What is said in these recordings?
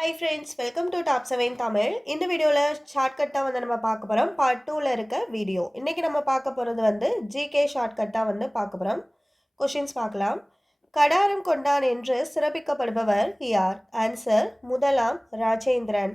Hi friends welcome to top seven Tamil இந்த வீடியோவில் ஷார்ட்கட்டாக வந்து நம்ம பார்க்க போகிறோம் பார்ட் டூவில் இருக்க வீடியோ இன்றைக்கி நம்ம பார்க்க போகிறது வந்து ஜிகே ஷார்ட்கட்டாக வந்து பார்க்க போகிறோம் கொஷின்ஸ் பார்க்கலாம். கடாரம் கொண்டான் என்று சிறப்பிக்கப்படுபவர் யார்? ஆன்சர் முதலாம் ராஜேந்திரன்.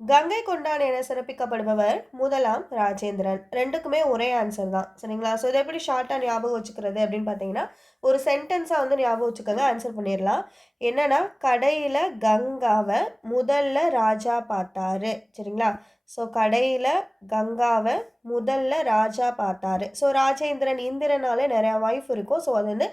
கங்கை கொண்டான் என சிறப்பிக்கப்படுபவர் முதலாம் ராஜேந்திரன். ரெண்டுக்குமே ஒரே ஆன்சர் தான். சரிங்களா? ஸோ இதை எப்படி ஷார்ட்டாக ஞாபகம் வச்சுக்கிறது அப்படின்னு பார்த்தீங்கன்னா ஒரு சென்டென்ஸாக வந்து ஞாபகம் வச்சுக்கோங்க ஆன்சர் பண்ணிடலாம். என்னன்னா கடையில் கங்காவை முதல்ல ராஜா பார்த்தாரு. சரிங்களா? ஸோ கடையில் கங்காவை முதல்ல ராஜா பார்த்தாரு. ஸோ ராஜேந்திரன் இந்திரனாலே நிறையா வாய்ப்பு இருக்கும். ஸோ அது வந்து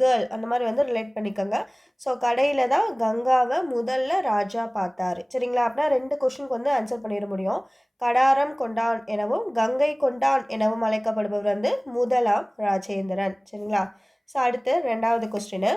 கேர்ள் அந்த மாதிரி வந்து ரிலேட் பண்ணிக்கோங்க. ஸோ கடையில் தான் கங்காவை முதல்ல ராஜா பார்த்தாரு. சரிங்களா? அப்படின்னா ரெண்டு கொஷினுக்கு வந்து ஆன்சர் பண்ணிட முடியும். கடாரம் கொண்டான் எனவும் கங்கை கொண்டான் எனவும் அழைக்கப்படுபவர் வந்து முதலாம் ராஜேந்திரன். சரிங்களா? ஸோ அடுத்து ரெண்டாவது கொஸ்டின்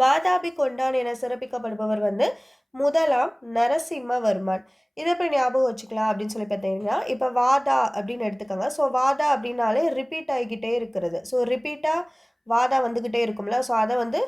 வாதாபி கொண்டான் என சிறப்பிக்கப்படுபவர் வந்து முதலாம் நரசிம்மவர்மன். இதை எப்படி ஞாபகம் வச்சுக்கலாம் அப்படின்னு சொல்லி பார்த்தீங்கன்னா இப்போ வாதா அப்படின்னு எடுத்துக்கோங்க. ஸோ வாதா அப்படின்னாலே ரிப்பீட் ஆகிக்கிட்டே இருக்கிறது. ஸோ ரிப்பீட்டாக வாதா வந்துக்கிட்டே இருக்கும்ல. ஸோ அதை வந்து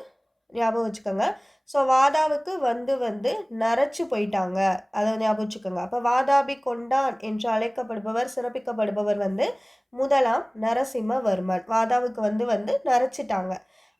ஞாபகம் வச்சுக்கோங்க. ஸோ வாதாவுக்கு வந்து வந்து நரைச்சு போயிட்டாங்க. அதை ஞாபகம் வச்சுக்கோங்க. அப்போ வாதாபி கொண்டான் என்று அழைக்கப்படுபவர் சிறப்பிக்கப்படுபவர் வந்து முதலாம் நரசிம்மவர்மன். வாதாவுக்கு வந்து வந்து நரைச்சிட்டாங்க.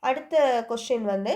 அடுத்த கொஸ்டின் வந்து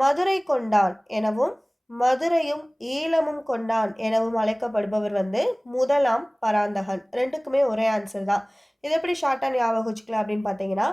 மதுரை கொண்டான் எனவும் மதுரையும் ஈழமும் கொண்டான் எனவும் அழைக்கப்படுபவர் வந்து முதலாம் பராந்தகன். ரெண்டுக்குமே ஒரே ஆன்சர் தான். இது எப்படி ஷார்ட்டாக ஞாபகம் வச்சுக்கலாம் அப்படின்னு பார்த்தீங்கன்னா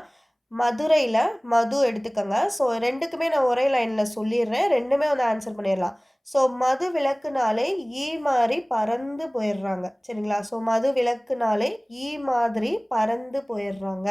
மதுரையில் மது எடுத்துக்கோங்க. ஸோ ரெண்டுக்குமே நான் ஒரே லைனில் சொல்லிடுறேன். ரெண்டுமே வந்து ஆன்சர் பண்ணிடலாம். ஸோ மது விளக்குனாலே ஈ மாதிரி பறந்து போயிடுறாங்க. சரிங்களா? ஸோ மது விளக்குனாலே ஈ மாதிரி பறந்து போயிடுறாங்க.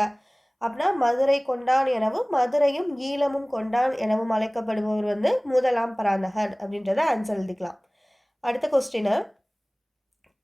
அப்படின்னா மதுரை கொண்டான் எனவும் மதுரையும் ஈழமும் கொண்டான் எனவும் அழைக்கப்படுபவர் வந்து முதலாம் பராந்தகன் அப்படின்றத ஆன்சர் எழுதிக்கலாம். அடுத்த கொஸ்டின்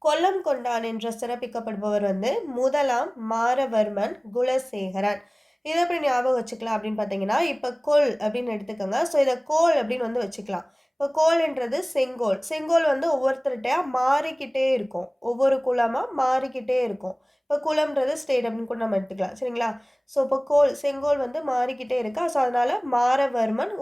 கொல்லம் கொண்டான் என்று சிறப்பிக்கப்படுபவர் வந்து முதலாம் மாரவர்மன் குலசேகரன். இதை எப்படி ஞாபகம் வச்சுக்கலாம் அப்படின்னு பார்த்தீங்கன்னா இப்போ கோல் அப்படின்னு எடுத்துக்கோங்க. ஸோ இதை கோல் அப்படின்னு வந்து வச்சுக்கலாம். இப்போ கோல்ன்றது செங்கோல். செங்கோல் வந்து ஒவ்வொருத்தர்கிட்டயா மாறிக்கிட்டே இருக்கும். ஒவ்வொரு குலமாக மாறிக்கிட்டே இருக்கும். இப்போ குளம்ன்றது ஸ்டேட் அப்படின்னு கூட நம்ம எடுத்துக்கலாம். சரிங்களா? ஸோ இப்போ கோல் செங்கோல் வந்து மாறிக்கிட்டே இருக்கா. ஸோ அதனால் மாரவர்மன்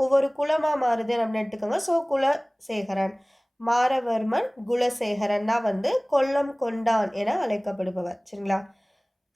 ஒவ்வொரு குலமாக மாறுது அப்படின்னு எடுத்துக்கோங்க. ஸோ குலசேகரன். மாரவர்மன் குலசேகரன்னா வந்து கொல்லம் கொண்டான் என அழைக்கப்படுபவர். சரிங்களா?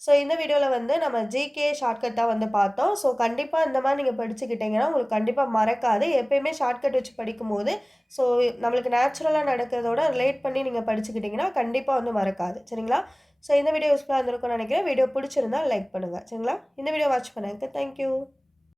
ஸோ இந்த வீடியோவில் வந்து நம்ம ஜிகே ஷார்ட்கட் தான் வந்து பார்த்தோம். ஸோ கண்டிப்பாக இந்த மாதிரி நீங்கள் படிச்சுக்கிட்டிங்கன்னா உங்களுக்கு கண்டிப்பாக மறக்காது. எப்பயுமே ஷார்ட்கட் வச்சு படிக்கும்போது ஸோ நம்மளுக்கு நேச்சுரலாக நடக்கிறதோட ரிலேட் பண்ணி நீங்கள் படிச்சுக்கிட்டிங்கன்னா கண்டிப்பாக வந்து மறக்காது. சரிங்களா? ஸோ இந்த வீடியோ யூஸ்ஃபுல்லாக இருந்திருக்கும்னு நினைக்கிறேன். வீடியோ பிடிச்சிருந்தா லைக் பண்ணுங்கள் சரிங்களா? இந்த வீடியோ வாட்ச் பண்ணுங்க தேங்க்யூ